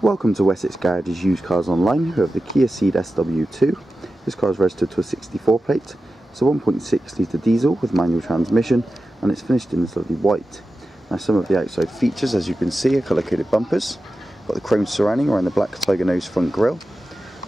Welcome to Wessex Garage's Used Cars Online. We have the Kia Ceed SW2. This car is registered to a 64 plate. It's a 1.6 litre diesel with manual transmission and it's finished in this lovely white. Now some of the outside features as you can see are colour coded bumpers. Got the chrome surrounding around the black tiger nose front grille.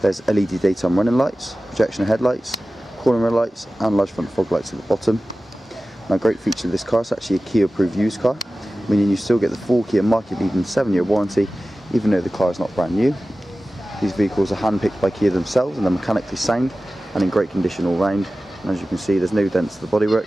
There's LED daytime running lights, projection headlights, corner lights and large front fog lights at the bottom. Now a great feature of this car, is actually a Kia approved used car, meaning you still get the full Kia market leading 7 year warranty even though the car is not brand new. These vehicles are hand-picked by Kia themselves and they're mechanically sound and in great condition all round. And as you can see, there's no dents to the bodywork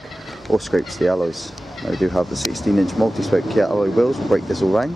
or scrapes to the alloys. Now, we do have the 16-inch multi-spoke Kia alloy wheels will break this all round.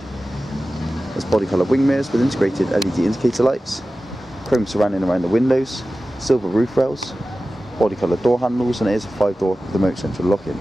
There's body colour wing mirrors with integrated LED indicator lights, chrome surrounding around the windows, silver roof rails, body colour door handles, and it is a five-door remote central lock-in.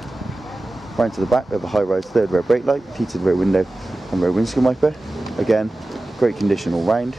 Round to the back, we have a high-rise third rear brake light, heated rear window, and rear windscreen wiper. Again, great condition all round.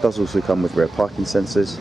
Does also come with rear parking sensors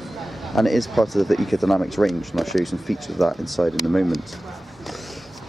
and it is part of the Ecodynamics range and I'll show you some features of that inside in a moment.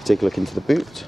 Take a look into the boot.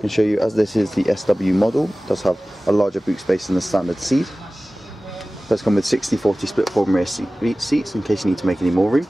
Can show you as this is the SW model, does have a larger boot space than the standard Ceed. Does come with 60-40 split form rear seat, seats in case you need to make any more room.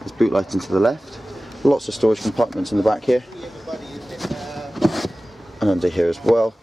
There's boot lighting to the left. Lots of storage compartments in the back here. And under here as well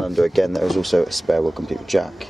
and under again there is also a spare wheel complete with jack.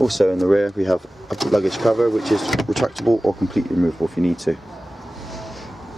Also in the rear we have a luggage cover which is retractable or completely removable if you need to.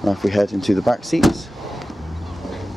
Now if we head into the back seats,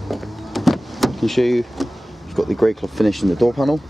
I can show you we've got the grey cloth finish in the door panel,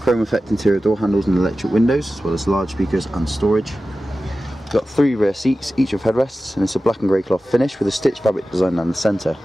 chrome effect interior door handles and electric windows as well as large speakers and storage. We've got three rear seats, each with headrests and it's a black and grey cloth finish with a stitched fabric design down the centre.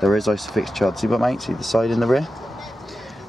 There is ISOFIX child seatbelt see the side in the rear.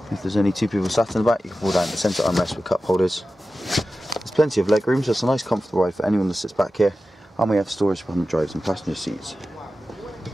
If there's only two people sat in the back, you can pull down the centre armrest with cup holders. There's plenty of leg room, so it's a nice comfortable ride for anyone that sits back here. And we have storage behind the drives and passenger seats.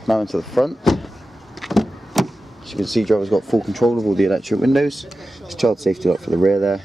Now into the front. As you can see, driver's got full control of all the electric windows. There's child safety lock for the rear there.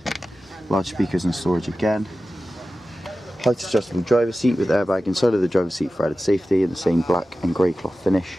Large speakers and storage again. Height adjustable driver seat with airbag inside of the driver's seat for added safety in the same black and grey cloth finish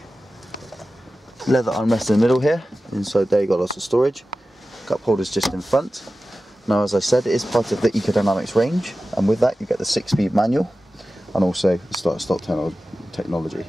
leather armrest in the middle here. Inside there you got lots of storage. Cup holders just in front. Now as I said it is part of the Ecodynamics range and with that you get the 6-speed manual and also the start-stop technology.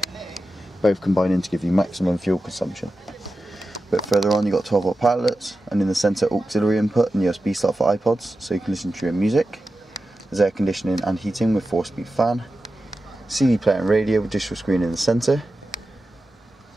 Both combining to give you maximum fuel consumption. A bit further on you've got 12 volt outlets and in the centre auxiliary input and USB slot for iPods so you can listen to your music. There's air conditioning and heating with 4 speed fan. CD player and radio with digital screen in the centre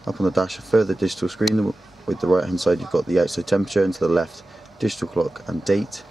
up on the dash a further digital screen with the right hand side you've got the outside temperature and to the left digital clock and date.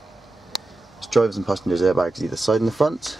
There's drivers and passengers airbags either side in the front.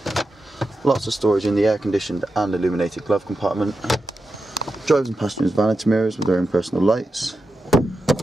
Lots of storage in the air conditioned and illuminated glove compartment. Drivers and passengers vanity mirrors with their own personal lights.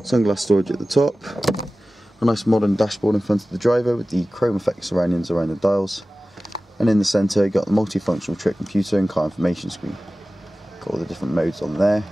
Sunglass storage at the top. A nice modern dashboard in front of the driver with the chrome effect surroundings around the dials. And in the centre you've got the multifunctional trip computer and car information screen. Got all the different modes on there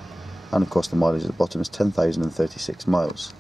and of course the mileage at the bottom is 10,036 miles.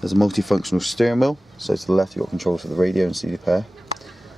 There's a multifunctional steering wheel, so to the left you've got controls for the radio and CD player,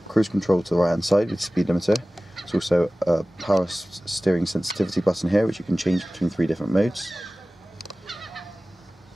cruise control to the right hand side with speed limiter, there's also a power steering sensitivity button here which you can change between three different modes.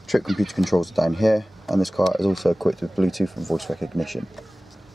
Trip computer controls are down here and this car is also equipped with Bluetooth and voice recognition.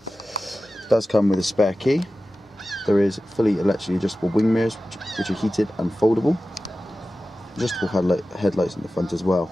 It does come with a spare key. There is fully electrically adjustable wing mirrors which are heated and foldable adjustable headlight, headlights in the front as well.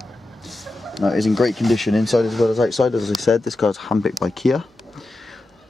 Now it is in great condition inside as well as outside, as I said, this car is handpicked by Kia.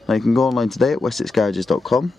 Now you can go online today at wessexgarages.com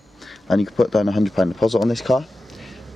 and you can put down a £100 deposit on this car.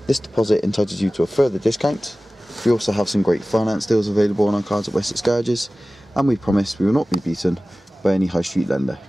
This deposit entitles you to a further discount. We also have some great finance deals available on our cars at Wessex Garages and we promise we will not be beaten by any high street lender.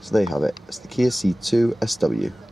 So there you have it, it's the Kia Ceed 2 SW.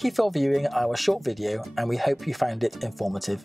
Thank you for viewing our short video and we hope you found it informative.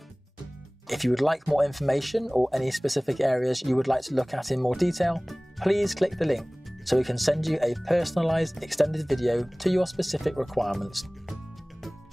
If you would like more information or any specific areas you would like to look at in more detail, please click the link so we can send you a personalised extended video to your specific requirements.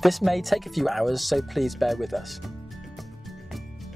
This may take a few hours, so please bear with us.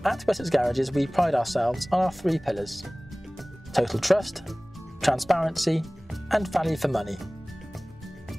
At Wessex Garages, we pride ourselves on our three pillars total trust, transparency, and value for money.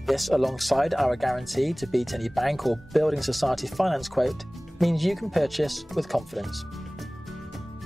This, alongside our guarantee to beat any bank or building society finance quote, means you can purchase with confidence.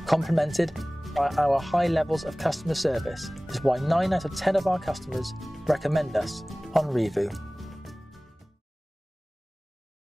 Complemented by our high levels of customer service is why 9 out of 10 of our customers recommend us on Reevoo.